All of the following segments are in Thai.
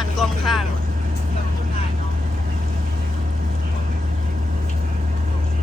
หันกองข้าง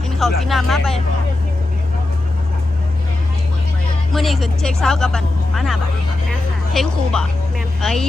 กินข้าวกินน้ำมาไป มื่อนี้คือเช็คเช้ากับบันมาหนาบ่แม่ค่ะเพลงครูบ่แม่นเอ้ย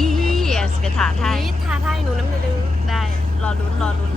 สิไปถาไทยนี่ทาทายหนูน้ำดื้อได้ รอลุ้นรอลุ้น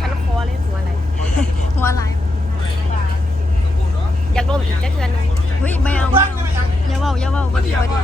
คันคอเลยหัวอะไร หัวอะไร อยากดมอีกจะเทือนหนึงเฮ้ยไม่เอาไม่เอาอย่าเว้าอย่าเว้าบ่ดีบ่ดี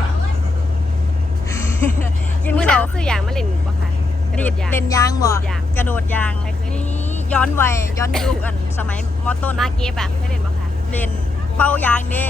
กินมือหนาข้าววซื้ออย่างมาเล่นบ่ค่ะกระโดดีดดยางเล่นยางบ่กระโดดยางกระโดดยางใช่เคยเล่น นี่ย้อนวัยย้อนยุคอันสมัยมอต้นมาเก็บอะเคยเล่นบ่ค่ะเล่นเป้ายางเด้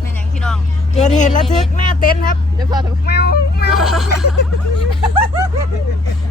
แม่นหยังพี่น้องเกิดเหตุระทึกหน้าเต็นท์ครับเดี๋ยวพอถึงแมวแมว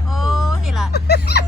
โอ้นี่ล่ะ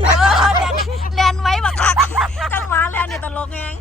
เออเรียนเรียนไว้บักคักจังหวะเรียนนี่ตลกแฮง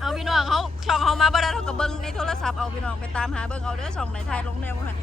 เอาพี่น้องเขาช่องเขามาบ่ได้เท่ากับเบิ่งในโทรศัพท์เอาพี่น้องไปตามหาเบิ่งเอาเด้อช่องไหนไทยลงแนวบ่หั่น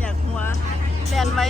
อยากหัวเรียนไว้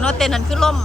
เออมันอย่างโนเต้นนั่นคือล่ม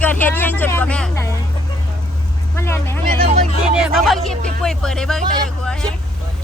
เกิดเหตุอิหยังเกิดกว่าแม่มาเล่นไหมแม่ต้องเบิ่งคลิปเนี่ยมาเบิ่งคลิปพี่ปุ้ยเปิดให้เบิ่งแต่อย่ากลัวชิป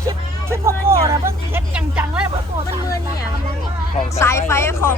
ชิปพ่อโก้นะเพิ่งเฮ็ดจังๆเลยพ่อโก้มันมือเนี่ยสายไฟของ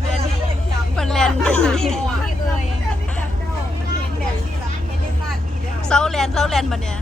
เรียนเป็นเรียน เซาแลนเซาแลนมาเนี่ย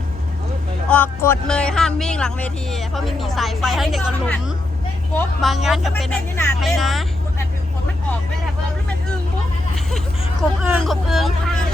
ออกกฎเลยห้ามวิ่งหลังเวที เพราะมีมีสายไฟทั้งเด็กกับหลุม บางงานก็เป็นให้นะมันออกไปแล้วมันอึ้งปุ๊บคุมอึ้งคุมอึ้ง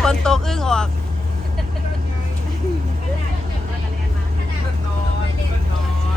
คนโตกอึ้งออก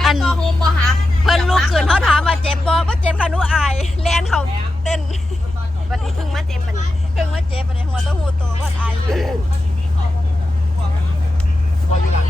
อันโฮมบ่หักเพิ่นลูกเกินเขาถามว่าเจ็บบ่ว่าเจ็บค่ะหนูอายแลนเขาเต้นวันนี้เพิ่งมาเจ็บปันนี้เพิ่งว่าเจ็บไปในหัวเต้องหูโตว่าอายอยู่ บ่ค่ะ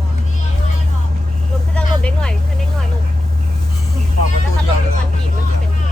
บ่ลมคือจังลมเด็กหน่อยคือเด็กหน่อยลูกแล้วถ้าลมมันกีดมันจะเป็นแผล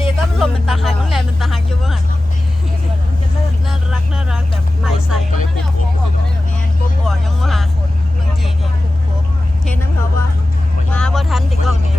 ดี แต้มันลมเป็นตาหักน้องแลนเป็นตาหักอยู่บ่หันน่น่ารักน่ารักแบบไม่ใส่แม่นกบออกยังบ่หาบางทีนี่คุบคบเทนน้ำเขาว่ามาบ่ทันติดกล้องนี่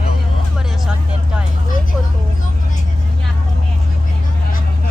บ่ได้ช็อตเด็ดจ่อยมือคนโต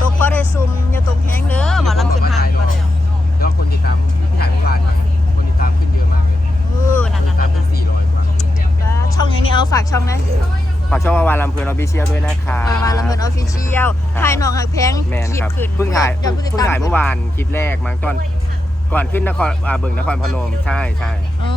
ตกพอได้ซุ่มอย่าตกแห้งเด้อหมาลำขึ้นห้างบ่ได้ยอดคนติดตามที่ถ่ายเมื่อวานคนติดตามขึ้นเยอะมากเลยเออนั่นติดตามๆขึ้น400กว่าช่องอย่างนี้เอาฝากช่องนะ ฝากช่องวาวาลำเพลินออฟฟิเชียลด้วยนะคะมามาลำเพิ่นออฟฟิเชียลถ่ายน้องหักแพงแมนคลิคปรับ ขึ้นเพิ่งถ่ายอผู้ติดเพิ่งตถ่ายเมื่อวานคลิปแรกมั้งตอนก่อนขึ้นนครอ่าเบิ่งนครพนมใช่ใช่อ๋อ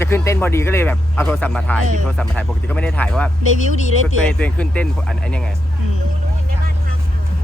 จะขึ้นเต้นพอดีก็เลยแบบเอาโทรศัพท์มาถ่ายเออ หยิบโทรศัพท์มาถ่ายปกติก็ไม่ได้ถ่ายเพราะว่าได้วิวดีเลยตัวเตี๋เอยงตัวเองขึ้นเต้นอันอันยังไง อืม ในบ้านทัก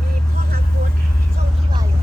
มีพ่อฮักโค้ดช่องที่วายอยู่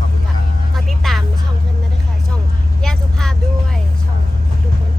ขอบคุณครับ มาติดตามช่องเพิ่นนะด้วยค่ะช่องย่าสุภาพด้วยช่องทุกคน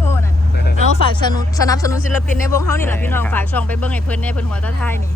โอ้นั่นเอาฝาก สนุนสนับสนุนศิลปินในวงเฮานี่แหละแม่พี่น้องครับฝากช่องไปเบิ่งให้เพิ่นในเพิ่นหัวตาไทยนี่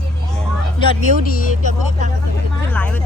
ยอดวิวดียอดผู้ติดตามก็ขึ้นขึ้นหลายว่าติเอา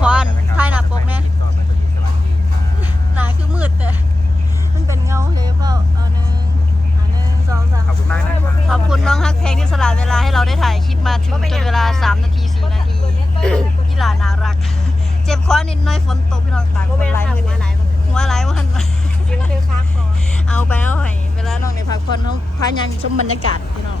ยังชมบรรยากาศพี่น้อง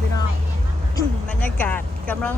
พี่น้องบรรยากาศกำลัง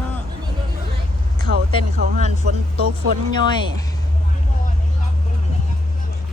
เขาเต้นเขาหันฝนตกฝนย่อย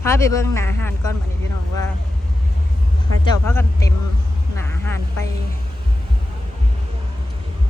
พาไปเบิ่งหนาหานก่อนบัดนี้พี่น้องว่าพระเจ้าพากันเต็มหนาหานไป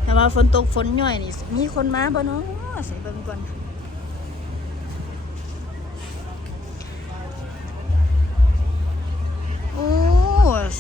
แต่ว่าฝนตกฝนย่อยนี่มีคนมาบ่เนาะใส่เบิ่งก่อน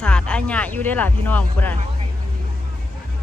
ศาสตร์อาญะอยู่ได้อล่ะพี่น้องพุ่นน่ะ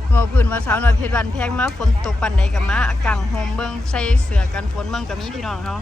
เว่าพื้นว่าสาวน้อยเพชรวันแพงมาฝนตกปันใดกับมากางโฮมเบิ้งใส่เสื้อกันฝนเบิ้งกับมีพี่น้องเขา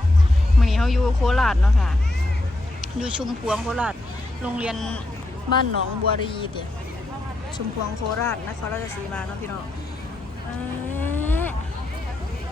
มื่อนี้เขาอยู่โคราชเนาะค่ะอยู่ชุมพวงโคราชโรงเรียนบ้านหนองบัวรีเดียชุมพวงโคราชนครราชสีมาเนาะพี่น้อง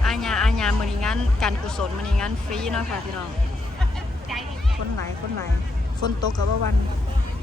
อาญาอาญามื้อนี้งานการกุศลมื้อนี้งานฟรีเนาะค่ะพี่น้อง คนไหลคนไหลฝนตกกับว่าวัน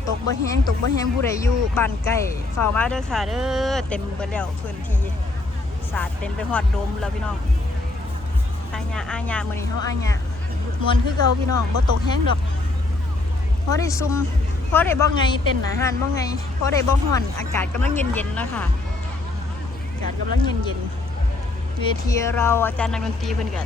ตกบ่แห้งตกบ่แห้งผู้ใดอยู่บ้านใกล้เฝ้ามาเด้อค่ะเด้อเต็มเบิดแล้วพื้นที่สาดเต็มไปฮอดดมแล้วพี่น้องอาญาอาญามื้อนี้เฮาอาญามวนคือเก่าพี่น้องบ่ตกแห้งดอกพอได้ซุ่มพอได้บ่ไงเต้นอาหารบ่ไงพอได้บ่ฮ้อนอากาศกำลังเย็นๆนะค่ะอากาศกำลังเย็นๆเวทีเราอาจารย์นักดนตรีเพิ่นก็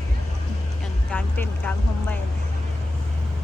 กันกลางเต้นกลางห่มไว้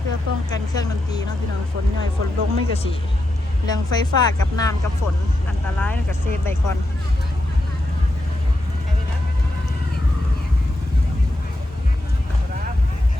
พื่อป้องกันเครื่องดนตรีเนาะพี่น้องฝนย่อยฝนลงไม่กระสีเรื่องไฟฟ้ากับน้ำกับฝนอันตรายนะกับเซฟใบก่อน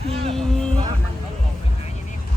นี่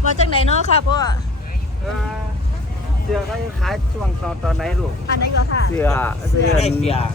มาจากไหนเนาะค่ะพ่อ สื้อเขาขายช่วงตอนตอนไหนลูก อันไหนก็ค่ะเสื้อเสื้อ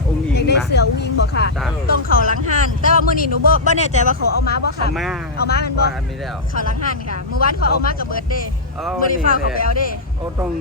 องค์หญิอยางกได้นะ เสืออุ้งยิงบ่ค่ะจ้ะต้องเขาหลังห้านแต่ว่ามื้อนี้หนูบ่บ่แน่ใจว่าเขาเอามาบ่ค่ะ เอามาเอามาเป็นบ่ว่าอันนี้แล้ว เขาหลังห้านค่ะมื้อวานเขาเอามากับเบิร์ดเดย์เอามื้อนี้ฟ้าเขาไปเอาเด้โอ้ต้อง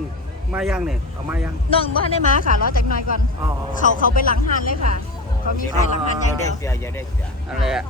มายังเนี่ยเอามายังน้องบ่ทันได้มาค่ะรอจักหน่อยก่อน อ๋อเขาเขาไปหลังห้านเลยค่ะ เขามีขายหลังห้านอย่างเดียว อะไรอะ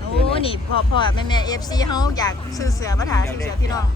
โอ้ นี่พ่อพ่อแม่แม่เอฟซีเฮาอยากซื้อเสือมาถาซื้อเสือพี่น้อง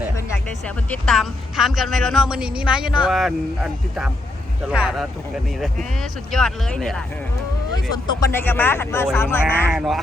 อะไรอะเพิ่นอยากได้เสือเพิ่นติดตามถามกันไว้แล้วเนาะมื้อนี้มีมาอยู่เพเนาะราะ ว่าอันอันที่ตามตลอดนะทุกกันนี้เลย เอ้สุดยอดเลยนี่ล่ะเนี่ย โอ้ยฝนตกบันไดกับมาขันมาสาวหน่อยมาเนาะ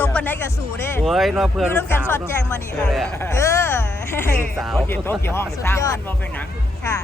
ตกบันไดกับสู่เด้โอ้ยเนาะอเพื่อนยู่ลูนํกกันสาวสอดแจงมานี่เอค่ะอเออ ลูกสาวกินโต๊ะกี่ห้องสุดสร้างยอดมันบ่เป็นหนัง ค่ะ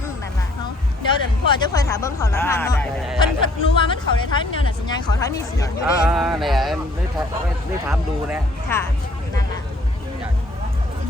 อืมนั่นล่ะเนาะเดี๋ยวเดี๋ยวพ่อจะคอยถามเบิ่งเขาหลังหันเนาะได้ได้ เพิ่นเพิ่นรู้ว่ามันเขาในทางแนวน่ะสัญญาณเขาทางนี้สิเห็นอยู่อ่าเด้เนี่ยได้ถามได้ถามดูนะค่ะนั่นแ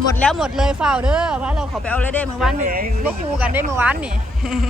หละหมดแล้วหมดเลยเฝ้าเด้อว่าเราขอไปเอาเลยได้เมื่อวานนี่บ่คูกันได้เมื่อวานนี่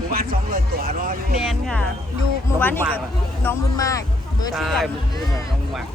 หมู่บ้านสองเลยตัวรออยู่แมนค่ะ อยู่เมื่อวานนี่กับน้องบุญมาก เบอร์ใช่ที่กันมึงพูดเนี่ยน้องหมัก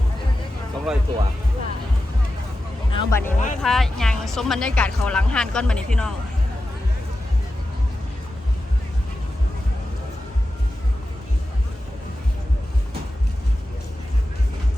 สองร้อยตัวเอาบัดนี้พายังสมบรรยากาศเขาหลังหานก้อนบัดนี้พี่น้อง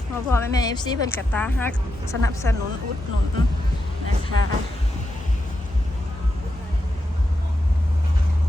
พ่อพ่อแม่แม่เอฟซีเพิ่นกระตาฮักสนับสนุนอุดหนุน นะคะ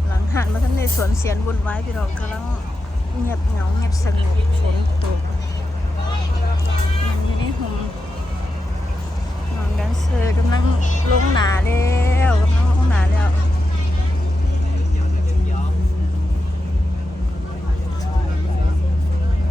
หลังหันมาทั้งในสวนเสียนบุญไว้พี่น้องกำลังเงียบเหงาเงียบสงบฝนตกมันอยู่ในห่มน้องแดันเซอร์กำลังลงหนาเลยกำลังลงหนาแล้ว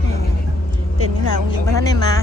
นี่เต้นนี่แหละองค์หญิงพระท่านได้มา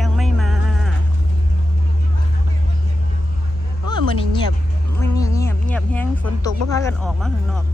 ยังไม่มา โอ้ยมันนี่เงียบมันนี่เงียบเงียบแห้งฝนตก บ่พากันออกมาข้างนอก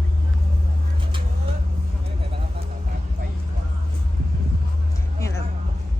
นี่แหละ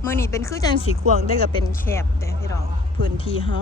มื่อนี้เป็นคือจังสีกวางได้ก็เป็นแคบแต่พี่น้องพื้นที่เฮา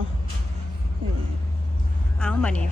อืมเอาบัดนี้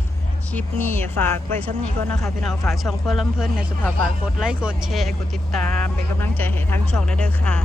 คลิปนี้ฝากไว้ซ้ำนี้ก็นะคะพี่น้องฝากช่องเพื่อลำเพิ่นในสภาฝากกดไลค์กดแชร์กดติดตาม เป็นกำลังใจให้ทั้งช่องได้เด้อค่ะ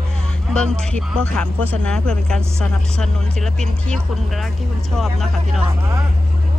เบิ่งคลิปบ่ขามโฆษณาเพื่อเป็นการสนับสนุนศิลปินที่คุณรักที่คุณชอบนะคะพี่น้อง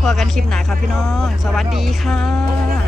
พอกันคลิปหนาค่ะพี่น้อง สวัสดีค่ะ